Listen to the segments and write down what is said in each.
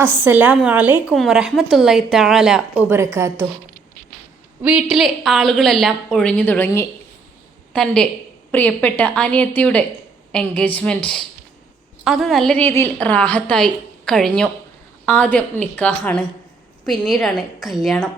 അസ്സലാമു അലൈക്കും വറഹമത്തല്ലായി താല വബറകാതുഹു. വീട്ടിലെ ആളുകളെല്ലാം ഒഴിഞ്ഞു തുടങ്ങി. തന്റെ പ്രിയപ്പെട്ട അനിയത്തിയുടെ എൻഗേജ്മെന്റ് അത് നല്ല രീതിയിൽ റാഹത്തായി കഴിഞ്ഞു. ആദ്യം നിക്കാഹാണ് പിന്നീടാണ് കല്യാണം.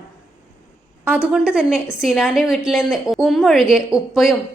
അതുകൊണ്ട് തന്നെ സിനാന്റെ വീട്ടിൽ നിന്ന് ഉമ്മ ഒഴികെ ഉപ്പയും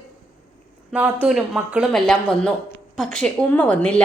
നാത്തൂനും മക്കളുമെല്ലാം വന്നു. പക്ഷെ ഉമ്മ വന്നില്ല.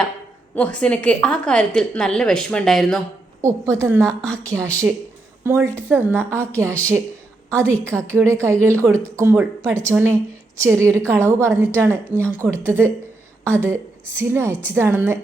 മുഹസിനക്ക് ആ കാര്യത്തിൽ നല്ല വിഷമമുണ്ടായിരുന്നു. ഉപ്പ തന്ന ആ ക്യാഷ് മോൾട്ട് തന്ന ആ ക്യാഷ് അത് ഇക്കാക്കിയുടെ കൈകളിൽ കൊടുക്കുമ്പോൾ പഠിച്ചോനെ ചെറിയൊരു കളവ് പറഞ്ഞിട്ടാണ് ഞാൻ കൊടുത്തത്. അത് സിനു അയച്ചതാണെന്ന്.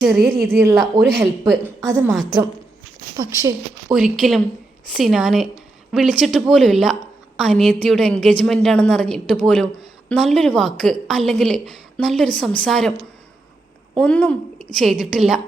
ചെറിയ രീതിയിലുള്ള ഒരു ഹെൽപ്പ് അത് മാത്രം. പക്ഷേ ഒരിക്കലും സിനാന് വിളിച്ചിട്ട് പോലുമില്ല. അനിയത്തിയുടെ എൻഗേജ്മെന്റ് ആണെന്ന് അറിഞ്ഞിട്ട് പോലും നല്ലൊരു വാക്ക് അല്ലെങ്കിൽ നല്ലൊരു സംസാരം ഒന്നും ചെയ്തിട്ടില്ല.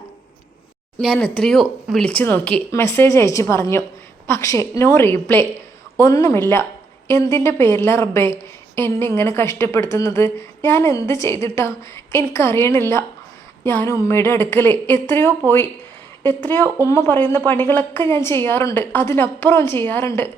ഞാൻ എത്രയോ വിളിച്ചു നോക്കി മെസ്സേജ് അയച്ച് പറഞ്ഞു. പക്ഷേ നോ റീപ്ലൈ. ഒന്നുമില്ല. എന്തിന്റെ പേരില റബ്ബേ? എന്നെ ഇങ്ങനെ കഷ്ടപ്പെടുത്തുന്നത്? ഞാൻ എന്ത് ചെയ്തിട്ടാ? എനിക്കറിയണില്ല. ഞാൻ ഉമ്മയുടെ അടുക്കൽ എത്രയോ പോയി. എത്രയോ ഉമ്മ പറയുന്ന പണികളൊക്കെ ഞാൻ ചെയ്യാറുണ്ട്. അതിനപ്പുറം ചെയ്യാറുണ്ട്.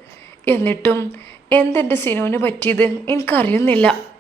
എന്നിട്ടും എന്തെന്റെ സിനുവിന് പറ്റിയത് എനിക്കറിയുന്നില്ല.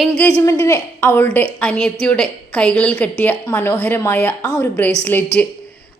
എൻഗേജ്മെന്റിന് അവളുടെ അനിയത്തിയുടെ കൈകളിൽ കെട്ടിയ മനോഹരമായ ആ ഒരു ബ്രേസ്ലെറ്റ്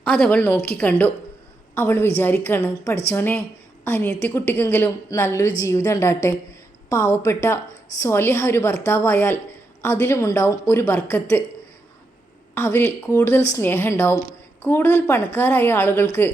അതവൾ നോക്കിക്കണ്ടു അവൾ വിചാരിക്കാണ് പഠിച്ചോനെ അനിയത്തി കുട്ടിക്കെങ്കിലും നല്ലൊരു ജീവിതം ഉണ്ടാട്ടെ പാവപ്പെട്ട സോലിഹ ഒരു ഭർത്താവായാൽ അതിലുമുണ്ടാവും ഒരു ബർക്കത്ത്. അവരിൽ കൂടുതൽ സ്നേഹം ഉണ്ടാവും. കൂടുതൽ പണക്കാരായ ആളുകൾക്ക്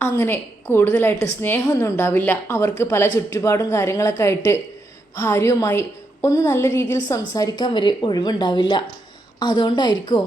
അങ്ങനെ കൂടുതലായിട്ട് സ്നേഹമൊന്നും ഉണ്ടാവില്ല. അവർക്ക് പല ചുറ്റുപാടും കാര്യങ്ങളൊക്കെ ആയിട്ട് ഭാര്യയുമായി ഒന്ന് നല്ല രീതിയിൽ സംസാരിക്കാൻ വരെ ഒഴിവുണ്ടാവില്ല. അതുകൊണ്ടായിരിക്കോ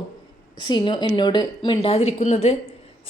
സിനു എന്നോട് മിണ്ടാതിരിക്കുന്നത്?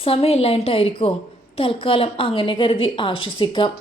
സമയമില്ലായിട്ടായിരിക്കോ തൽക്കാലം അങ്ങനെ കരുതി ആശ്വസിക്കാം.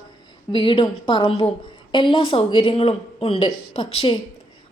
വീടും പറമ്പും എല്ലാ സൗകര്യങ്ങളും ഉണ്ട്. പക്ഷേ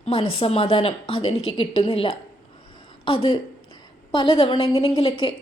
മനസ്സമാധാനം അതെനിക്ക് കിട്ടുന്നില്ല. അത് പലതവണ എങ്ങനെങ്കിലൊക്കെ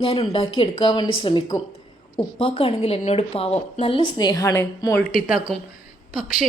ഞാൻ ഉണ്ടാക്കിയെടുക്കാൻ വേണ്ടി ശ്രമിക്കും. ഉപ്പാക്കാണെങ്കിൽ എന്നോട് പാവം നല്ല സ്നേഹമാണ്. മോൾട്ടിത്താക്കും. പക്ഷേ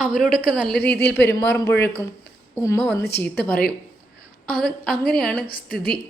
അവരോടൊക്കെ നല്ല രീതിയിൽ പെരുമാറുമ്പോഴേക്കും ഉമ്മ വന്ന് ചീത്ത പറയും. അത് അങ്ങനെയാണ് സ്ഥിതി.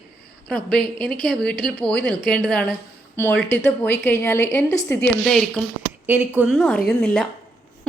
റബ്ബേ എനിക്ക് ആ വീട്ടിൽ പോയി നിൽക്കേണ്ടതാണ്. മോൾട്ടിത്ത പോയി കഴിഞ്ഞാൽ എന്റെ സ്ഥിതി എന്തായിരിക്കും? എനിക്കൊന്നും അറിയുന്നില്ല.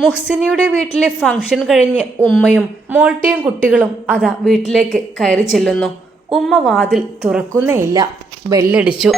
മുഹ്സിനിയുടെ വീട്ടിലെ ഫംഗ്ഷൻ കഴിഞ്ഞ് ഉമ്മയും മോൾട്ടിയും കുട്ടികളും അതാ വീട്ടിലേക്ക് കയറി ചെല്ലുന്നു. ഉമ്മ വാതിൽ തുറക്കുന്നേയില്ല ബെല്ലടിച്ചു.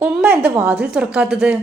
ഉമ്മ എന്താ വാതിൽ തുറക്കാത്തത്?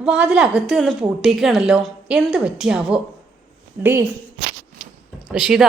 വാതിൽ അകത്ത് നിന്ന് പൂട്ടിയേക്കാണല്ലോ. എന്ത് പറ്റിയാവോ? ഡീ റഷീദ.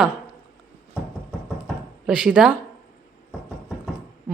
റഷീദ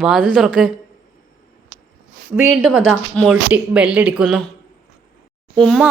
വാതിൽ തുറക്ക്. വീണ്ടും അതാ മോൾട്ടി ബെല്ലടിക്കുന്നു ഉമ്മ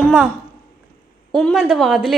ഉമ്മ ഉമ്മ എന്താ വാതിൽ?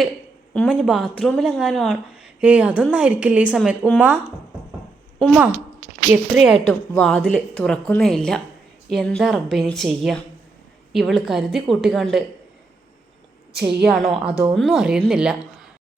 ഉമ്മ ഇനി ബാത്റൂമിലെങ്ങാനും ആണ്. ഏയ് അതൊന്നും ആയിരിക്കില്ല ഈ സമയത്ത്? ഉമ്മ ഉമ്മ. എത്രയായിട്ടും വാതിൽ തുറക്കുന്നേ ഇല്ല. എന്താ റബ്ബിനി ചെയ്യുക ഇവൾ കരുതി കൂട്ടിക്കണ്ട് ചെയ്യാണോ ഒന്നും അറിയുന്നില്ല.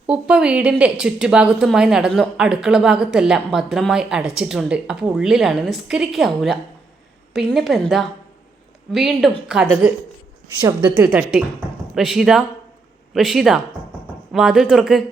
ഉപ്പ വീടിന്റെ ചുറ്റുഭാഗത്തുമായി നടന്നു അടുക്കള ഭാഗത്തെല്ലാം ഭദ്രമായി അടച്ചിട്ടുണ്ട്. അപ്പോൾ ഉള്ളിലാണ്. നിസ്കരിക്കാവൂല. പിന്നെ എന്താ? വീണ്ടും കഥക് ശബ്ദത്തിൽ തട്ടി. റഷീദ റഷീദ വാതിൽ തുറക്ക്.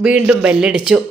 വീണ്ടും ബെല്ലടിച്ചു.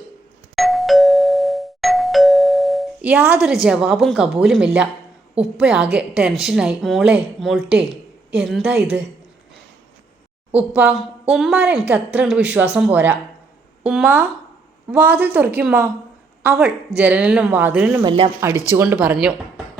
യാതൊരു ജവാബും കബൂലുമില്ല. ഉപ്പയാകെ ടെൻഷനായി. മോളെ മോൾട്ടേ എന്താ ഇത്? ഉപ്പ ഉമ്മാനെ എനിക്ക് അത്ര കണ്ട് വിശ്വാസം പോരാ. ഉമ്മ വാതിൽ തുറക്കുമ്മ അവൾ ജനലിലും വാതിലിലുമെല്ലാം അടിച്ചുകൊണ്ട് പറഞ്ഞു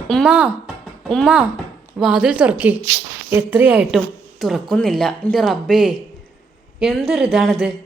ഉമ്മ ഉമ്മ വാതിൽ തുറക്കി. എത്രയായിട്ടും തുറക്കുന്നില്ല എന്റെ റബ്ബേ. എന്തൊരിതാണിത്?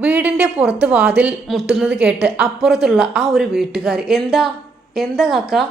വീടിന്റെ പുറത്ത് വാതിൽ മുട്ടുന്നത് കേട്ട് അപ്പുറത്തുള്ള ആ ഒരു വീട്ടുകാർ എന്താ? എന്താ കാക്ക?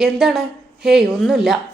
എന്താണ്? ഹേയ് ഒന്നുമില്ല.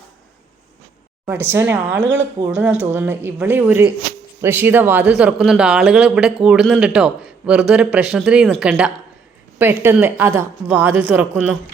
പഠിച്ചവനെ ആളുകൾ കൂടുന്ന തോന്നുന്നു. ഇവിടെ ഒരു റഷീദ വാതിൽ തുറക്കുന്നുണ്ട്. ആളുകൾ ഇവിടെ കൂടുന്നുണ്ട് കേട്ടോ വെറുതെ ഒരു പ്രശ്നത്തിൽ നിൽക്കണ്ട പെട്ടെന്ന് അതാ വാതിൽ തുറക്കുന്നു.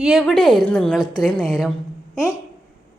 എവിടെയായിരുന്നു നിങ്ങൾ ഇത്രയും നേരം? ഏ?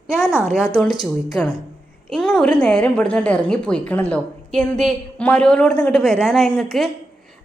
ഞാൻ അറിയാത്തതുകൊണ്ട് ചോദിക്കാണ്. നിങ്ങൾ ഒരു നേരം ഇവിടുന്ന് ഇറങ്ങിപ്പോയിക്കണല്ലോ എന്തേ? മരോലോട് നിങ്ങോട്ട് വരാനായി നിങ്ങൾക്ക്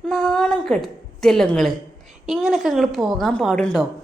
നാണം കെടുത്തില്ല നിങ്ങൾ ഇങ്ങനെയൊക്കെ നിങ്ങൾ പോകാൻ പാടുണ്ടോ?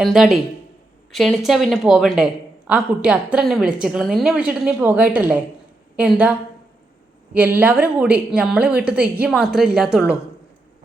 എന്താടി? ക്ഷണിച്ചാൽ പിന്നെ പോവണ്ടേ? ആ കുട്ടി അത്ര എന്നെ വിളിച്ചേക്കണം നിന്നെ വിളിച്ചിട്ട് നീ പോകായിട്ടല്ലേ? എന്താ? എല്ലാവരും കൂടി നമ്മളെ വീട്ടിൽ തെയ്യ മാത്രമേ ഇല്ലാത്തുള്ളൂ.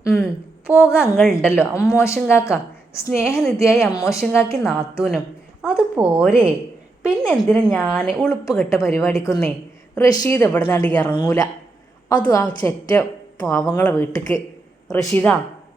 ഉം, പോകാൻ അങ്ങളുണ്ടല്ലോ അമ്മോശം കാക്ക. സ്നേഹനിധിയായ അമ്മോശം കാക്കി നാത്തൂനും. അത് പോരെ? പിന്നെ എന്തിനാ ഞാൻ ഉളുപ്പ് കെട്ട പരിപാടിക്കുന്നേ? റഷീദ് എവിടെ നിന്നാണ്ട് ഇറങ്ങൂല. അതും ആ ചെറ്റ പാവങ്ങളെ വീട്ടിക്ക്. റഷീദ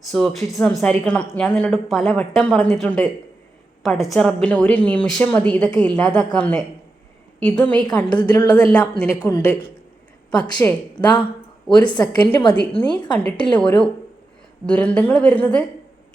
സൂക്ഷിച്ച് സംസാരിക്കണം. ഞാൻ നിന്നോട് പല വട്ടം പറഞ്ഞിട്ടുണ്ട്. പടച്ച റബ്ബിന് ഒരു നിമിഷം മതി ഇതൊക്കെ ഇല്ലാതാക്കാമെന്ന്. ഇതും ഈ കണ്ടതിലുള്ളതെല്ലാം നിനക്കുണ്ട്. പക്ഷേ ദാ ഒരു സെക്കൻഡ് മതി. നീ കണ്ടിട്ടില്ല ഓരോ ദുരന്തങ്ങൾ വരുന്നത്?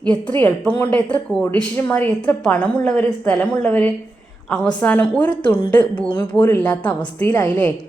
എത്ര എളുപ്പം കൊണ്ട് എത്ര കോടീശ്വരന്മാർ എത്ര പണമുള്ളവർ സ്ഥലമുള്ളവർ അവസാനം ഒരു തുണ്ട് ഭൂമി പോലും ഇല്ലാത്ത അവസ്ഥയിലായില്ലേ?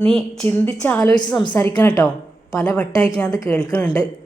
നീ ചിന്തിച്ച് ആലോചിച്ച് സംസാരിക്കണം കേട്ടോ. പല വട്ടമായിട്ട് ഞാനത് കേൾക്കുന്നുണ്ട്.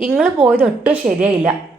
നിങ്ങൾ പോയത് ഒട്ടും ശരിയായില്ല.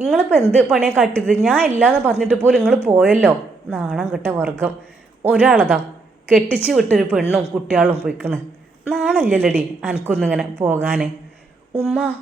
നിങ്ങളിപ്പോൾ എന്ത് പണിയാണ് കാട്ടിയത്? ഞാൻ ഇല്ലാന്ന് പറഞ്ഞിട്ട് പോലും നിങ്ങൾ പോയല്ലോ. നാണം കെട്ട വർഗം. ഒരാളതാ കെട്ടിച്ച് വിട്ടൊരു പെണ്ണും കുട്ടികളും പോയിക്കണ്. നാണല്ലല്ലടി അനക്കൊന്നിങ്ങനെ പോകാൻ ഉമ്മ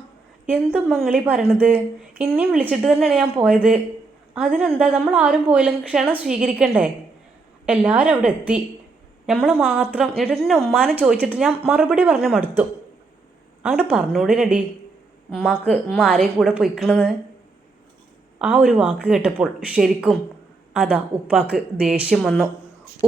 എന്തുമ്മ നിങ്ങളീ പറയണത്? ഇനിയും വിളിച്ചിട്ട് തന്നെയാണ് ഞാൻ പോയത്. അതിനെന്താ? നമ്മൾ ആരും പോയില്ലെങ്കിൽ ക്ഷണം സ്വീകരിക്കണ്ടേ? എല്ലാവരും അവിടെ എത്തി. നമ്മൾ മാത്രം എന്നിട്ട് എന്നെ ഉമ്മാനെ ചോദിച്ചിട്ട് ഞാൻ മറുപടി പറഞ്ഞ് മടുത്തു. അങ്ങോട്ട് പറഞ്ഞൂടിനടി. ഉമ്മാക്ക് ഉമ്മ ആരെയും കൂടെ പൊയ്ക്കണെന്ന് ആ ഒരു വാക്ക് കേട്ടപ്പോൾ ശരിക്കും അതാ ഉപ്പാക്ക് ദേഷ്യം വന്നു.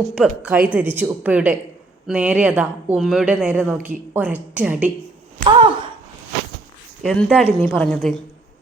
ഉപ്പ് കൈ തിരിച്ച് ഉപ്പയുടെ നേരെ അതാ ഉമ്മയുടെ നേരെ നോക്കി ഒരൊറ്റ അടി. ആ എന്താടി നീ പറഞ്ഞത്?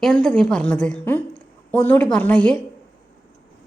എന്താ നീ പറഞ്ഞത്? ഒന്നുകൂടി പറഞ്ഞയ്യേ.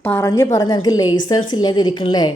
പറഞ്ഞ് പറഞ്ഞ് എനിക്ക് ലൈസൻസ് ഇല്ലാതിരിക്കണല്ലേ?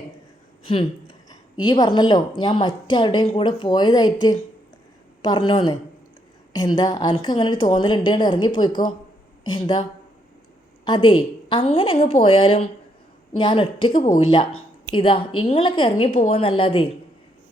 ഈ പറഞ്ഞല്ലോ ഞാൻ മറ്റാരുടെയും കൂടെ പോയതായിട്ട് പറഞ്ഞോന്ന്. എന്താ എനിക്ക് അങ്ങനെ ഒരു തോന്നലുണ്ട് ഇറങ്ങിപ്പോയിക്കോ? എന്താ? അതെ അങ്ങനെ അങ്ങ് പോയാലും ഞാൻ ഒറ്റയ്ക്ക് പോവില്ല. ഇതാ ഇങ്ങളൊക്കെ ഇറങ്ങി പോവാന്നല്ലാതെ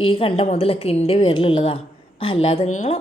ഈ കണ്ട മുതലൊക്കെ എന്റെ പേരിലുള്ളതാ. അല്ലാതെ നിങ്ങളെ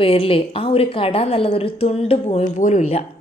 പേരിൽ ആ ഒരു കട എന്നുള്ളതൊരു തുണ്ട് ഭൂമി പോലും ഇല്ല.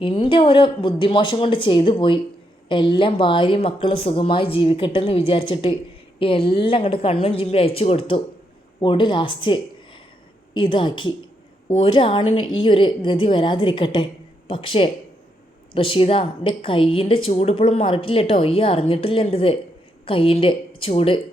എന്റെ ഓരോ ബുദ്ധിമോശം കൊണ്ട് ചെയ്തു പോയി. എല്ലാം ഭാര്യയും മക്കളും സുഖമായി ജീവിക്കട്ടെ എന്ന് വിചാരിച്ചിട്ട് എല്ലാം അങ്ങോട്ട് കണ്ണും ചിമ്പി അയച്ചു കൊടുത്തു. ഒടു ലാസ്റ്റ് ഇതാക്കി. ഒരാണിന് ഈ ഒരു ഗതി വരാതിരിക്കട്ടെ. പക്ഷേ റഷീദ എന്റെ കയ്യിന്റെ ചൂട് ഇപ്പോഴും മാറിയിട്ടില്ല കേട്ടോ. ഈ അറിഞ്ഞിട്ടില്ല എന്റെത് കയ്യിന്റെ ചൂട്.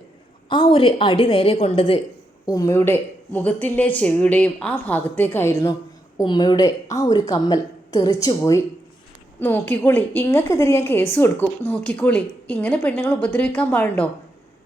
ആ ഒരു അടി നേരെ കൊണ്ടത് ഉമ്മയുടെ മുഖത്തിന്റെ ചെവിയുടെയും ആ ഭാഗത്തേക്കായിരുന്നു ഉമ്മയുടെ ആ ഒരു കമ്മൽ തെറിച്ചു പോയി. നോക്കിക്കോളി ഇങ്ങക്കെതിരെ ഞാൻ കേസ് കൊടുക്കും. നോക്കിക്കോളി ഇങ്ങനെ പെണ്ണുങ്ങൾ ഉപദ്രവിക്കാൻ പാടുണ്ടോ?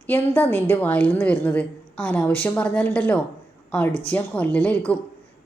എന്താ നിന്റെ വായിൽ നിന്ന് വരുന്നത്? അനാവശ്യം പറഞ്ഞാലുണ്ടല്ലോ. അടിച്ച് ഞാൻ കൊല്ലലായിരിക്കും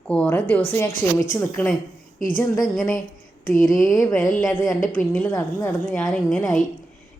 കുറേ ദിവസം ഞാൻ ക്ഷമിച്ച് നിൽക്കണേ ഇജെന്താ ഇങ്ങനെ? തീരെ വിലയില്ലാതെ എന്റെ പിന്നിൽ നടന്ന് നടന്ന് ഞാൻ ഇങ്ങനായി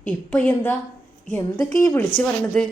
ഇപ്പം എന്താ? എന്തൊക്കെ ഈ വിളിച്ച് പറയണത്?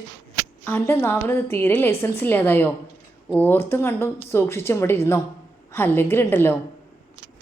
എന്റെ നാവിനത് തീരെ ലൈസൻസ് ഇല്ലാതായോ? ഓർത്തും കണ്ടും സൂക്ഷിച്ചും ഇവിടെ ഇരുന്നോ? അല്ലെങ്കിൽ ഉണ്ടല്ലോ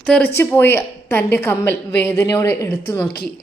തെറിച്ചു പോയ തന്റെ കമ്മൽ വേദനയോടെ എടുത്തു നോക്കി.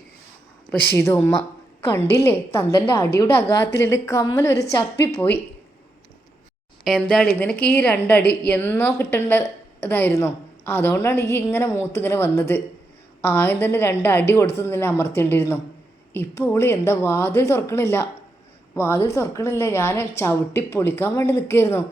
റഷീദ ഉമ്മ കണ്ടില്ലേ? തന്തന്റെ അടിയുടെ അകാത്തിൽ എന്റെ കമ്മൽ ഒരു ചപ്പിപ്പോയി. എന്താണ് നിനക്ക് ഈ രണ്ടടി എന്നോ കിട്ടേണ്ടതായിരുന്നോ? അതുകൊണ്ടാണ് ഈ ഇങ്ങനെ മൂത്തിങ്ങനെ വന്നത്. ആദ്യം തന്നെ രണ്ട് അടി കൊടുത്ത് നിന്നെ അമർത്തിണ്ടിരുന്നു ഇപ്പോൾ ഓൾ എന്താ വാതിൽ തുറക്കണില്ല. വാതിൽ തുറക്കണില്ല. ഞാൻ ചവിട്ടി പൊളിക്കാൻ വേണ്ടി നിൽക്കായിരുന്നു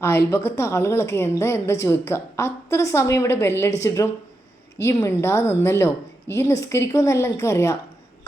അയൽപക്കത്തെ ആളുകളൊക്കെ എന്താ എന്താ ചോദിക്കുക. അത്ര സമയം ഇവിടെ ബെല്ലടിച്ചിട്ടും ഈ മിണ്ടാ നിന്നല്ലോ. ഈ നിസ്കരിക്കുമെന്നല്ല എനിക്കറിയാം.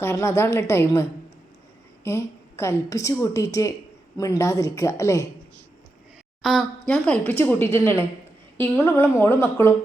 കാരണം അതാണ് ടൈം ഏ കൽപ്പിച്ച് കൂട്ടിയിട്ട് മിണ്ടാതിരിക്കുക അല്ലേ? ആ ഞാൻ കൽപ്പിച്ച് കൂട്ടിയിട്ട് തന്നെയാണ്. ഇങ്ങളും നിങ്ങളും മോളും മക്കളും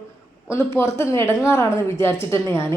ഒന്ന് പുറത്ത് നിടങ്ങാറാണെന്ന് വിചാരിച്ചിട്ട് തന്നെ ഞാൻ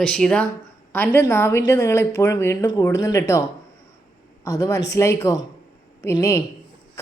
റഷീദ എന്റെ നാവിന്റെ നീളം ഇപ്പോഴും വീണ്ടും കൂടുന്നുണ്ട് കേട്ടോ അത് മനസ്സിലായിക്കോ? പിന്നെ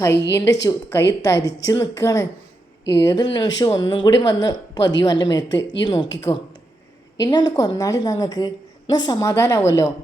കയ്യിന്റെ ചു കൈ തരിച്ച് നിൽക്കുകയാണ് ഏത് നിമിഷം ഒന്നും കൂടി വന്ന് പതിയും എന്റെ മേത്ത്. ഈ നോക്കിക്കോ. എന്നാണ് കൊന്നാളി ഞങ്ങൾക്ക് എന്നാൽ സമാധാനമാവുമല്ലോ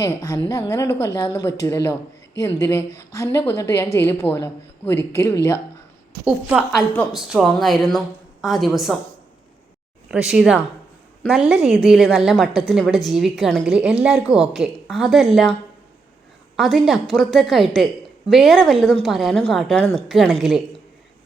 ഏ അന്നെ അങ്ങനെ ഉണ്ട് കൊല്ലാനൊന്നും പറ്റൂലല്ലോ. എന്തിന്? അന്നെ കൊന്നിട്ട് ഞാൻ ജയിലിൽ പോകാനോ ഒരിക്കലുമില്ല. ഉപ്പ അല്പം സ്ട്രോങ് ആയിരുന്നു. ആ ദിവസം. റഷീദ നല്ല രീതിയിൽ നല്ല മട്ടത്തിന് ഇവിടെ ജീവിക്കുകയാണെങ്കിൽ എല്ലാവർക്കും ഓക്കെ. അതല്ല അതിന്റെ അപ്പുറത്തേക്കായിട്ട് വേറെ വല്ലതും പറയാനും കാട്ടാനും നിൽക്കുകയാണെങ്കിൽ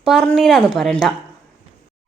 പറഞ്ഞില്ലാന്ന് പറയണ്ട.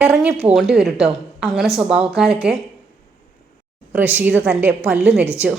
ഇറങ്ങി പോണ്ടി വരും കേട്ടോ അങ്ങനെ സ്വഭാവക്കാരൊക്കെ റഷീദ തന്റെ പല്ല് നെരിച്ചു.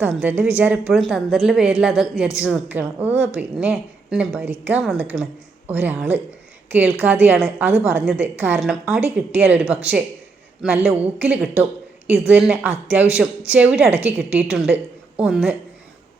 തന്തന്റെ വിചാരം എപ്പോഴും തന്തറിന്റെ പേരിൽ അത് വിചാരിച്ചിട്ട് നിൽക്കണം ഓ പിന്നെ എന്നെ ഭരിക്കാൻ വന്നിക്കണ്. ഒരാൾ കേൾക്കാതെയാണ് അത് പറഞ്ഞത്. കാരണം അടി കിട്ടിയാൽ ഒരു പക്ഷേ നല്ല ഊക്കിൽ കിട്ടും. ഇത് തന്നെ അത്യാവശ്യം ചെവിയുടെ അടക്കി കിട്ടിയിട്ടുണ്ട്. ഒന്ന്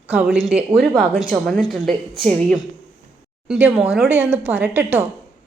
കവിളിന്റെ ഒരു ഭാഗം ചുമന്നിട്ടുണ്ട് ചെവിയും. എന്റെ മോനോട് ഞാൻ പറയട്ടോ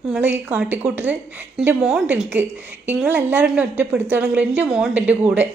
നിങ്ങൾ ഈ കാട്ടിക്കൂട്ടിന് എന്റെ മോണ്ട് എനിക്ക്. നിങ്ങളെല്ലാവരും എന്നെ ഒറ്റപ്പെടുത്തുകയാണെങ്കിൽ എന്റെ മോണ്ട് എന്റെ കൂടെ.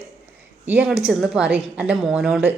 ഈ അങ്ങോട്ട് ചെന്ന് പറയും എന്റെ മോനോട്.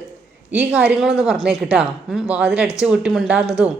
ഈ കാര്യങ്ങളൊന്ന് പറഞ്ഞേക്കിട്ടാ വാതിലടിച്ച് കൂട്ടി മിണ്ടാകുന്നതും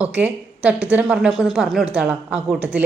ഒക്കെ തട്ടുത്തരം പറഞ്ഞൊക്കെ ഒന്ന് പറഞ്ഞു കൊടുത്താളാം ആ കൂട്ടത്തിൽ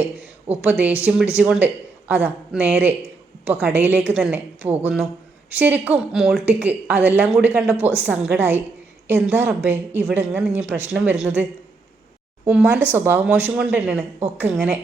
ഉപ്പ ദേഷ്യം പിടിച്ചുകൊണ്ട് അതാ നേരെ ഉപ്പ കടയിലേക്ക് തന്നെ പോകുന്നു. ശരിക്കും മോൾട്ടിക്ക് അതെല്ലാം കൂടി കണ്ടപ്പോൾ സങ്കടമായി എന്താ റബ്ബേ ഇവിടെ എങ്ങനെ ഇനി പ്രശ്നം വരുന്നത്? ഉമ്മാന്റെ സ്വഭാവമോശം കൊണ്ട് തന്നെയാണ് ഒക്കെ ഇങ്ങനെ.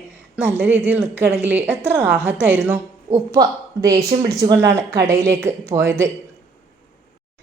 നല്ല രീതിയിൽ നിൽക്കുകയാണെങ്കിൽ എത്ര റാഹത്തായിരുന്നു. ഉപ്പ ദേഷ്യം പിടിച്ചുകൊണ്ടാണ് കടയിലേക്ക് പോയത്.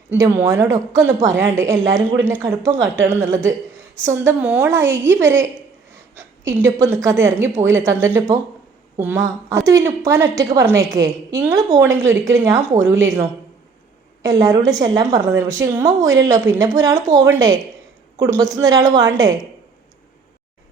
എന്റെ മോനോടൊക്കെ ഒന്ന് പറയാണ്ട് എല്ലാവരും കൂടി എന്നെ കടുപ്പം കാട്ടുകയാണെന്നുള്ളത് സ്വന്തം മോളായ ഈ വരെ എന്റെ ഒപ്പം നിൽക്കാതെ ഇറങ്ങിപ്പോയില്ലേ തന്തന്റെ ഒപ്പം? ഉമ്മ അത് പിന്നെ ഉപ്പാൻ ഒറ്റയ്ക്ക് പറഞ്ഞേക്കേ. നിങ്ങൾ പോകണമെങ്കിൽ ഒരിക്കലും ഞാൻ പോരൂലായിരുന്നു. എല്ലാവരോടും ചെല്ലാൻ പറഞ്ഞതിന് പക്ഷെ ഉമ്മ പോയില്ലല്ലോ. പിന്നെ ഇപ്പോൾ ഒരാൾ പോവണ്ടേ? കുടുംബത്തിൽ നിന്ന് ഒരാൾ വേണ്ടേ?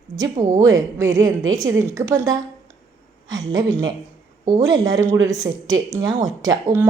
ഇജ്ജ് പോവേ വരെ എന്തേ ചെയ്ത്? എനിക്കിപ്പോൾ എന്താ? അല്ല പിന്നെ ഓരെല്ലാവരും കൂടി ഒരു സെറ്റ് ഞാൻ ഒറ്റ. ഉമ്മ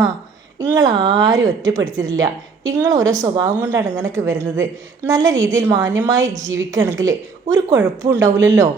നിങ്ങളാരും ഒറ്റപ്പെടുത്തിയിട്ടില്ല. നിങ്ങൾ ഓരോ സ്വഭാവം കൊണ്ടാണ് ഇങ്ങനെയൊക്കെ വരുന്നത്. നല്ല രീതിയിൽ മാന്യമായി ജീവിക്കുകയാണെങ്കിൽ ഒരു കുഴപ്പവും ഉണ്ടാവില്ലല്ലോ.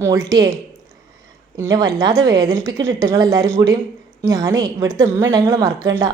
മോൾട്ടിയെ എന്നെ വല്ലാതെ വേദനിപ്പിക്കുന്നുണ്ട് നിങ്ങളെല്ലാവരും കൂടിയും ഞാനേ ഇവിടുത്തെ ഉമ്മ നിങ്ങൾ മറക്കണ്ട.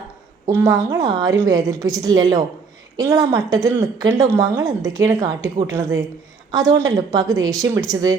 ഉമ്മാങ്ങൾ ആരും വേദനിപ്പിച്ചിട്ടില്ലല്ലോ. നിങ്ങൾ ആ മട്ടത്തിൽ നിൽക്കേണ്ട ഉമ്മാങ്ങൾ എന്തൊക്കെയാണ് കാട്ടിക്കൂട്ടണത്? അതുകൊണ്ടല്ലോ ഉപ്പാക്ക് ദേഷ്യം പിടിച്ചത്?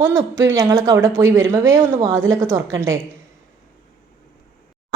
ഒന്ന് ഉപ്പയും ഞങ്ങളൊക്കെ അവിടെ പോയി വരുമ്പോൾ വേ ഒന്ന് വാതിലൊക്കെ തുറക്കണ്ടേ?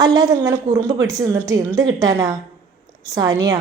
അല്ലാതെ ഇങ്ങനെ കുറുമ്പ് പിടിച്ച് നിന്നിട്ട് എന്ത് കിട്ടാനാ? സാനിയ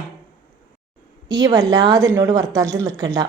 ഈ വല്ലാതെ എന്നോട് വർത്താനത്തിൽ നിൽക്കണ്ട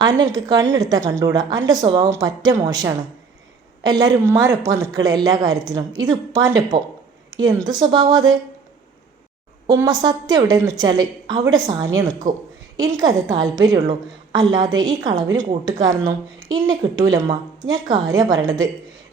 അന്നെ എനിക്ക് കണ്ണെടുത്താൽ കണ്ടുകൂടാ എന്റെ സ്വഭാവം പറ്റ മോശമാണ് എല്ലാവരും ഉമ്മാരൊപ്പം നിൽക്കണ എല്ലാ കാര്യത്തിനും ഇത് ഉപ്പാന്റെ ഒപ്പം. എന്ത് സ്വഭാവം അത്? ഉമ്മ സത്യം എവിടെയെന്ന് വെച്ചാൽ അവിടെ സാനിയ നിൽക്കും എനിക്കത് താല്പര്യമുള്ളൂ. അല്ലാതെ ഈ കളവിന് കൂട്ടുകാരൊന്നും ഇന്നെ കിട്ടൂലമ്മ. ഞാൻ കാര്യമാണ് പറയണത്.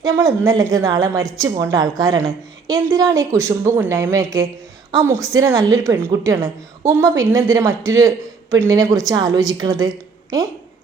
നമ്മൾ ഇന്നല്ലെങ്കിൽ നാളെ മരിച്ചു പോകേണ്ട ആൾക്കാരാണ്. എന്തിനാണ് ഈ കുശുമ്പും കുന്നായ്മയൊക്കെ? ആ മുഹ്സിന നല്ലൊരു പെൺകുട്ടിയാണ്. ഉമ്മ പിന്നെന്തിനാ മറ്റൊരു പെണ്ണിനെ കുറിച്ച് ആലോചിക്കണത്? ഏ?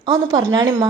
അതൊന്ന് പറഞ്ഞാണിമ്മ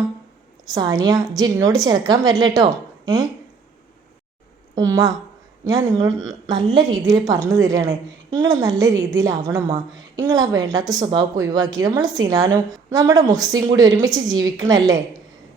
സാനിയ ജിന്നോട് ചിലക്കാൻ വരില്ല കേട്ടോ ഏ? ഉമ്മ ഞാൻ നിങ്ങൾ നല്ല രീതിയിൽ പറഞ്ഞു തരികയാണ് നിങ്ങൾ നല്ല രീതിയിലാവണമ്മ നിങ്ങൾ ആ വേണ്ടാത്ത സ്വഭാവമൊക്കെ ഒഴിവാക്കി നമ്മൾ സിനാനും നമ്മുടെ മുഹ്സിയും കൂടി ഒരുമിച്ച് ജീവിക്കണല്ലേ?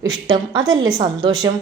ഇഷ്ടം അതല്ലേ സന്തോഷം.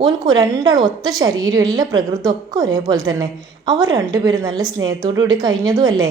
ഓൽക്ക് രണ്ടാളും ഒത്ത ശരീരം എല്ലാ പ്രകൃതം ഒക്കെ ഒരേപോലെ തന്നെ. അവർ രണ്ടുപേരും നല്ല സ്നേഹത്തോടു കൂടി കഴിഞ്ഞതും അല്ലേ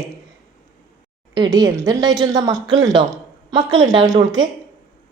എടി എന്തുണ്ടായിട്ടും മക്കളുണ്ടോ? മക്കളുണ്ടാവേണ്ട ഓൾക്ക്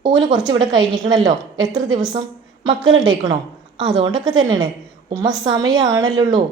ഓൽ കുറച്ച് ഇവിടെ കഴിഞ്ഞിക്കണല്ലോ എത്ര ദിവസം? മക്കളുണ്ടായിക്കണോ? അതുകൊണ്ടൊക്കെ തന്നെയാണ്. ഉമ്മ സമയമാണല്ലോ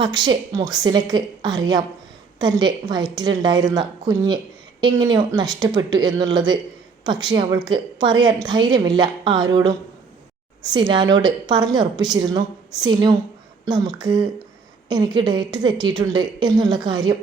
പക്ഷേ മുഹ്സിനക്ക് അറിയാം തന്റെ വയറ്റിലുണ്ടായിരുന്ന കുഞ്ഞ് എങ്ങനെയോ നഷ്ടപ്പെട്ടു എന്നുള്ളത്. പക്ഷേ അവൾക്ക് പറയാൻ ധൈര്യമില്ല ആരോടും. സിനാനോട് പറഞ്ഞുറപ്പിച്ചിരുന്നു സിനു നമുക്ക് എനിക്ക് ഡേറ്റ് തെറ്റിയിട്ടുണ്ട് എന്നുള്ള കാര്യം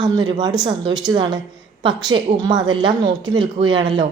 അന്നൊരുപാട് സന്തോഷിച്ചതാണ്. പക്ഷേ ഉമ്മ അതെല്ലാം നോക്കി നിൽക്കുകയാണല്ലോ.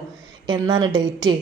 എന്നാണ് ഡേറ്റ്.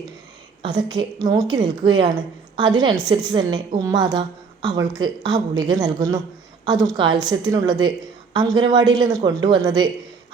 അതൊക്കെ നോക്കി നിൽക്കുകയാണ്. അതിനനുസരിച്ച് തന്നെ ഉമ്മ അതാ അവൾക്ക് ആ ഗുളിക നൽകുന്നു. അതും കാൽസ്യത്തിനുള്ളത് അംഗനവാടിയിൽ നിന്ന് കൊണ്ടുവന്നത്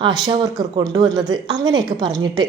ആശാ വർക്കർ കൊണ്ടുവന്നത് അങ്ങനെയൊക്കെ പറഞ്ഞിട്ട്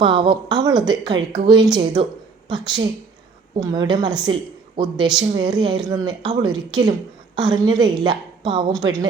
പാവം അവളത് കഴിക്കുകയും ചെയ്തു. പക്ഷേ ഉമ്മയുടെ മനസ്സിൽ ഉദ്ദേശം വേറെയായിരുന്നെന്ന് അവൾ ഒരിക്കലും അറിഞ്ഞതേയില്ല. പാവം പെണ്ണ്.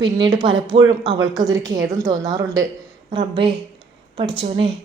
പിന്നീട് പലപ്പോഴും അവൾക്കതൊരു ഖേദം തോന്നാറുണ്ട്. റബ്ബേ പഠിച്ചോനെ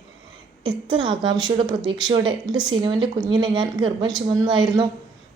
എത്ര ആകാംക്ഷയോടെ പ്രതീക്ഷയോടെ എന്റെ സിനുവിന്റെ കുഞ്ഞിനെ ഞാൻ ഗർഭം ചുമന്നതായിരുന്നു.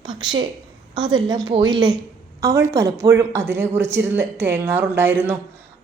പക്ഷേ അതെല്ലാം പോയില്ലേ? അവൾ പലപ്പോഴും അതിനെക്കുറിച്ചിരുന്ന് തേങ്ങാറുണ്ടായിരുന്നു.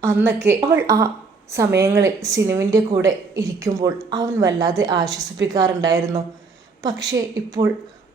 അന്നൊക്കെ അവൾ ആ സമയങ്ങളിൽ സിനുവിന്റെ കൂടെ ഇരിക്കുമ്പോൾ അവൻ വല്ലാതെ ആശ്വസിപ്പിക്കാറുണ്ടായിരുന്നു. പക്ഷേ ഇപ്പോൾ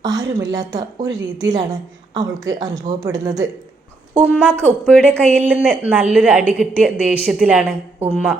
ആരുമില്ലാത്ത ഒരു രീതിയിലാണ് അവൾക്ക് അനുഭവപ്പെടുന്നത്. ഉമ്മാക്ക് ഉപ്പയുടെ കയ്യിൽ നിന്ന് നല്ലൊരു അടി കിട്ടിയ ദേഷ്യത്തിലാണ് ഉമ്മ.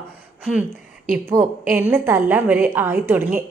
ഇപ്പോൾ എന്നെ തല്ലാൻ വരെ ആയി തുടങ്ങി.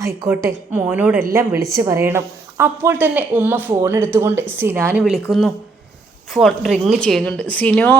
ആയിക്കോട്ടെ മോനോടെല്ലാം വിളിച്ചു പറയണം. അപ്പോൾ തന്നെ ഉമ്മ ഫോൺ എടുത്തുകൊണ്ട് സിനാന് വിളിക്കുന്നു. ഫോൺ റിങ് ചെയ്യുന്നുണ്ട്. സിനോ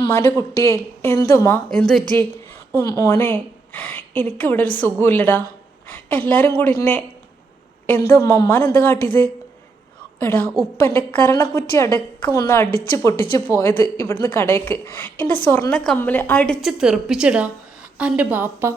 ഉമ്മാന്റെ കുട്ടിയെ എന്തുമ്മ എന്തു പറ്റി? മോനെ എനിക്കിവിടെ ഒരു സുഖമില്ലടാ. എല്ലാവരും കൂടി എന്നെ എന്തോ മമ്മാൻ എന്ത് കാട്ടിയത്? എടാ ഉപ്പന്റെ കരണക്കുറ്റി അടക്കം ഒന്ന് അടിച്ച് പൊട്ടിച്ച് പോയത് ഇവിടുന്ന് കടയ്ക്ക് എന്റെ സ്വർണ കമ്മൽ അടിച്ച് തെറിപ്പിച്ചിടാ. എന്റെ ബാപ്പ.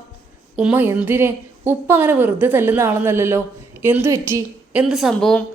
ഉമ്മ എന്തിനെ? ഉപ്പ അങ്ങനെ വെറുതെ തല്ലുന്ന ആളെന്നല്ലല്ലോ. എന്തു പറ്റി? എന്ത് സംഭവം?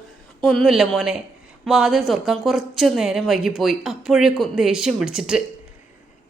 ഒന്നുമില്ല മോനെ. വാതിൽ തുറക്കാൻ കുറച്ചു നേരം വൈകിപ്പോയി. അപ്പോഴേക്കും ദേഷ്യം പിടിച്ചിട്ട്.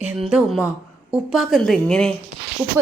എന്താ ഉമ്മ? ഉപ്പാക്ക് എന്താ ഇങ്ങനെ? ഉപ്പ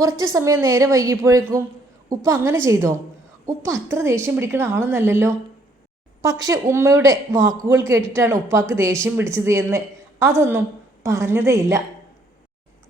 കുറച്ച് സമയം നേരെ വൈകിയപ്പോഴേക്കും ഉപ്പ അങ്ങനെ ചെയ്തോ? ഉപ്പ അത്ര ദേഷ്യം പിടിക്കുന്ന ആളൊന്നല്ലല്ലോ. പക്ഷെ ഉമ്മയുടെ വാക്കുകൾ കേട്ടിട്ടാണ് ഉപ്പാക്ക് ദേഷ്യം പിടിച്ചത് എന്ന് അതൊന്നും പറഞ്ഞതേയില്ല.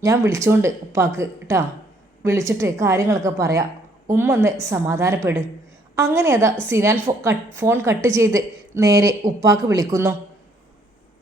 ഞാൻ വിളിച്ചോണ്ട് ഉപ്പാക്ക് കേട്ടാ വിളിച്ചിട്ട് കാര്യങ്ങളൊക്കെ പറയാം. ഉമ്മ ഒന്ന് സമാധാനപ്പെട്. അങ്ങനെ അതാ സിനാൻ ഫോ ഫോൺ കട്ട് ചെയ്ത് നേരെ ഉപ്പാക്ക് വിളിക്കുന്നു.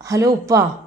ഹലോ ഉപ്പാ.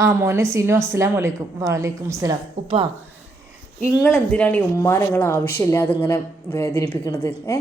ആ മോനെ സിനു അസ്സലാം വലൈക്കും വാലൈക്കും അസ്സലാം. ഉപ്പാ നിങ്ങൾ എന്തിനാണ് ഈ ഉമ്മാനങ്ങൾ ആവശ്യമില്ലാതെ ഇങ്ങനെ വേദനിപ്പിക്കണത്? ഏ?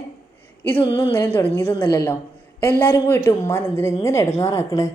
ഇതൊന്നും ഇങ്ങനെ തുടങ്ങിയതൊന്നല്ലല്ലോ എല്ലാവരും കൂടി ഇട്ട് ഉമ്മാൻ എന്തിനാ ഇങ്ങനെ ഇടങ്ങാറാക്കണേ?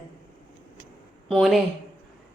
മോനെ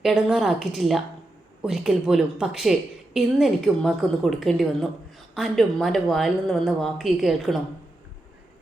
ഇടങ്ങാറാക്കിയിട്ടില്ല. ഒരിക്കൽ പോലും. പക്ഷേ ഇന്ന് എനിക്ക് ഉമ്മാക്കൊന്ന് കൊടുക്കേണ്ടി വന്നു. എന്റെ ഉമ്മാന്റെ വായിൽ നിന്ന് വന്ന വാക്ക് ഈ കേൾക്കണം?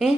ഏ?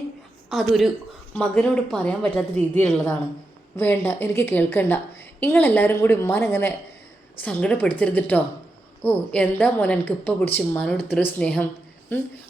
അതൊരു മകനോട് പറയാൻ പറ്റാത്ത രീതിയിലുള്ളതാണ്. വേണ്ട എനിക്ക് കേൾക്കണ്ട. നിങ്ങളെല്ലാവരും കൂടി ഉമ്മാനങ്ങനെ സങ്കടപ്പെടുത്തരുത് കേട്ടോ ഓ എന്താ മോനെ എനിക്ക് ഇപ്പം പിടിച്ച് ഉമ്മാനോട് ഇത്ര സ്നേഹം?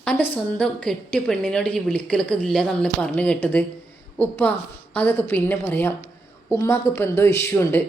എന്റെ സ്വന്തം കെട്ടിയ പെണ്ണിനോട് ഈ വിളിക്കലൊക്കെ ഇല്ല എന്നാണല്ലോ പറഞ്ഞു കേട്ടത്. ഉപ്പ അതൊക്കെ പിന്നെ പറയാം. ഉമ്മാക്ക് ഇപ്പം എന്തോ ഇഷ്യൂ ഉണ്ട്.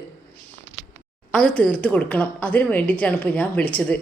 അത് തീർത്ത് കൊടുക്കണം. അതിന് വേണ്ടിയിട്ടാണ് ഇപ്പോൾ ഞാൻ വിളിച്ചത്.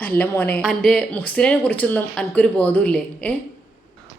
അല്ല മോനെ എന്റെ മുഹ്സിനെ കുറിച്ചൊന്നും എനിക്കൊരു ബോധമില്ലേ ഏ?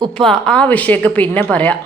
ഉപ്പ ആ വിഷയമൊക്കെ പിന്നെ പറയാം.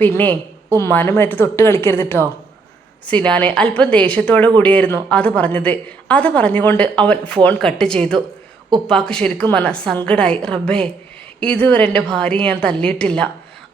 പിന്നെ ഉമ്മാനും മേത്ത് തൊട്ട് കളിക്കരുത് കേട്ടോ സിനാനെ അല്പം ദേഷ്യത്തോടു കൂടിയായിരുന്നു അത് പറഞ്ഞത്. അത് പറഞ്ഞുകൊണ്ട് അവൻ ഫോൺ കട്ട് ചെയ്തു. ഉപ്പാക്ക് ശരിക്കും മന സങ്കടായി റബ്ബേ ഇതുവരെ എന്റെ ഭാര്യയെ ഞാൻ തല്ലിയിട്ടില്ല.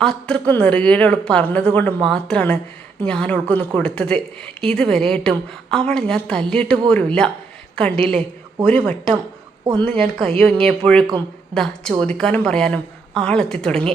അത്രക്കും നെറുകയുടെ അവൾ പറഞ്ഞതുകൊണ്ട് മാത്രമാണ് ഞാൻ അവൾക്കൊന്ന് കൊടുത്തത്. ഇതുവരെയായിട്ടും അവളെ ഞാൻ തല്ലിയിട്ട് പോലുമില്ല കണ്ടില്ലേ ഒരു വട്ടം ഒന്ന് ഞാൻ കൈയൊങ്ങിയപ്പോഴേക്കും ദാ ചോദിക്കാനും പറയാനും ആളെത്തി തുടങ്ങി.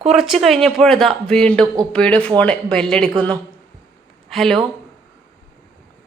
കുറച്ച് കഴിഞ്ഞപ്പോഴതാ വീണ്ടും ഉപ്പയുടെ ഫോണ് ബെല്ലടിക്കുന്നു. ഹലോ?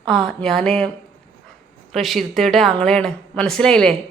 ആ ഞാൻ റഷീദത്തയുടെ ആങ്ങളെയാണ്. മനസ്സിലായില്ലേ?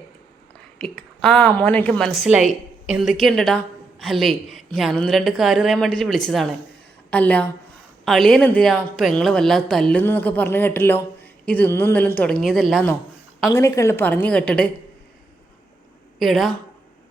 ആ മോൻ എനിക്ക് മനസ്സിലായി. എന്തൊക്കെയുണ്ടടാ? അല്ലേ ഞാനൊന്ന് രണ്ട് കാര്യം അറിയാൻ വേണ്ടിയിട്ട് വിളിച്ചതാണ്. അല്ല അളിയൻ എന്തിനാ പെങ്ങളെ വല്ലാതെ തല്ലുന്നു എന്നൊക്കെ പറഞ്ഞു കേട്ടല്ലോ? ഇതൊന്നും ഇന്നലും തുടങ്ങിയതല്ലാന്നോ? അങ്ങനെയൊക്കെയുള്ള പറഞ്ഞു കേട്ടത്. എടാ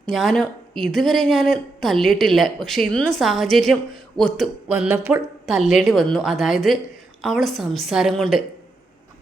ഞാൻ ഇതുവരെ ഞാൻ തല്ലിയിട്ടില്ല. പക്ഷെ ഇന്ന് സാഹചര്യം ഒത്തു വന്നപ്പോൾ തല്ലേണ്ടി വന്നു. അതായത് അവളെ സംസാരം കൊണ്ട്.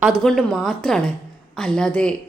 അതുകൊണ്ട് മാത്രമാണ് അല്ലാതെ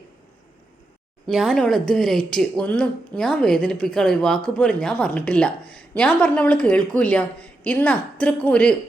ഞാൻ അവളെ ഇതുവരെയായിട്ട് ഒന്നും ഞാൻ വേദനിപ്പിക്കാൻ ഒരു വാക്ക് പോലും ഞാൻ പറഞ്ഞിട്ടില്ല. ഞാൻ പറഞ്ഞ അവൾ കേൾക്കൂല ഇന്ന് അത്രക്കും ഒരു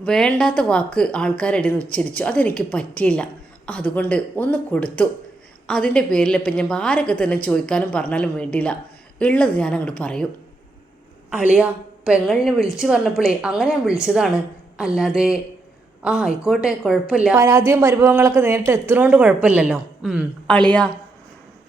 വേണ്ടാത്ത വാക്ക് ആൾക്കാരുടെ ഉച്ചരിച്ചു. അതെനിക്ക് പറ്റിയില്ല. അതുകൊണ്ട് ഒന്ന് കൊടുത്തു. അതിന്റെ പേരിൽ ഇപ്പം ഞാൻ ആരൊക്കെ തന്നെ ചോദിക്കാനും പറഞ്ഞാലും വേണ്ടിയില്ല. ഉള്ളത് ഞാൻ അങ്ങോട്ട് പറയും. അളിയ പെങ്ങളിനെ വിളിച്ചു പറഞ്ഞപ്പോഴേ അങ്ങനെ ഞാൻ വിളിച്ചതാണ്. അല്ലാതെ ആ ആയിക്കോട്ടെ കുഴപ്പമില്ല. പരാതിയും പരിഭവങ്ങളൊക്കെ നേരിട്ട് എത്തുന്നതുകൊണ്ട് കുഴപ്പമില്ലല്ലോ. അളിയ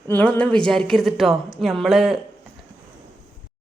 നിങ്ങളൊന്നും വിചാരിക്കരുത് കേട്ടോ നമ്മൾ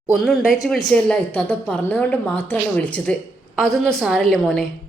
ഒന്നും ഉണ്ടായിട്ട് വിളിച്ചതല്ല. ഇത്താത്ത പറഞ്ഞതുകൊണ്ട് മാത്രമാണ് വിളിച്ചത്. അതൊന്നും സാരല്ലേ മോനെ.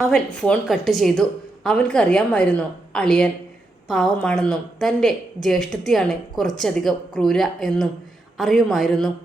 അവൻ ഫോൺ കട്ട് ചെയ്തു. അവൻക്ക് അറിയാമായിരുന്നു അളിയൻ പാവമാണെന്നും തന്റെ ജ്യേഷ്ഠത്തിയാണ് കുറച്ചധികം ക്രൂര എന്നും അറിയുമായിരുന്നു.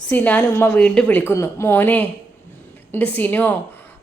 സിനാനുമ്മ ഉമ്മ വീണ്ടും വിളിക്കുന്നു. മോനെ എന്റെ സിനോ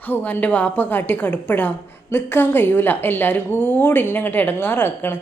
ഹോ എന്റെ വാപ്പ കാട്ടി കടുപ്പിടാം. നിൽക്കാൻ കഴിയൂല. എല്ലാവരും കൂടി ഇന്നെ അങ്ങോട്ട് ഇടങ്ങാറാക്കണം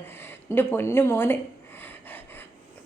എന്റെ പൊന്നു മോനെ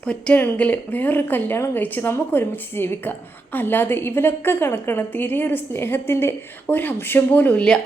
പറ്റുകയാണെങ്കിൽ വേറൊരു കല്യാണം കഴിച്ച് നമുക്ക് ഒരുമിച്ച് ജീവിക്കാം. അല്ലാതെ ഇവനൊക്കെ കണക്കണം തീരെ ഒരു സ്നേഹത്തിന്റെ ഒരംശം പോലും ഇല്ല.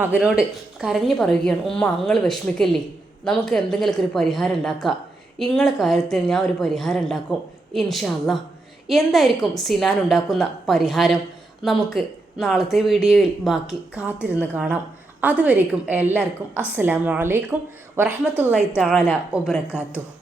അവനോട് കരഞ്ഞു പറയുകയാണ് ഉമ്മ അങ്ങൾ വിഷമിക്കല്ലേ? നമുക്ക് എന്തെങ്കിലുമൊക്കെ ഒരു പരിഹാരം ഉണ്ടാക്കാം. ഇങ്ങളെ കാര്യത്തിൽ ഞാൻ ഒരു പരിഹാരം ഉണ്ടാക്കും. ഇൻഷാല്ല എന്തായിരിക്കും സിനാൻ ഉണ്ടാക്കുന്ന പരിഹാരം? നമുക്ക് നാളത്തെ വീഡിയോയിൽ ബാക്കി കാത്തിരുന്ന് കാണാം. അതുവരേക്കും എല്ലാവർക്കും അസ്സലാമു അലൈക്കും വറഹമത്തല്ലായി തആല വബറകാതുഹു.